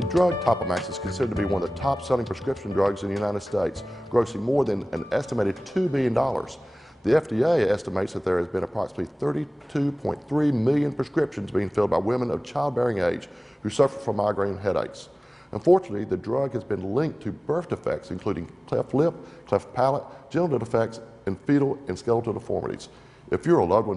drug Topamax is considered to be one of the top selling prescription drugs in the United States, grossing more than an estimated $2 billion. The FDA estimates that there has been approximately 32.3 million prescriptions being filled by women of childbearing age who suffer from migraine headaches. Unfortunately, the drug has been linked to birth defects, including cleft lip, cleft palate, genital defects, and fetal and skeletal deformities. If your loved one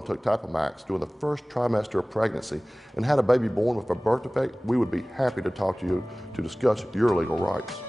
took Topamax during the first trimester of pregnancy and had a baby born with a birth defect, we would be happy to talk to you to discuss your legal rights.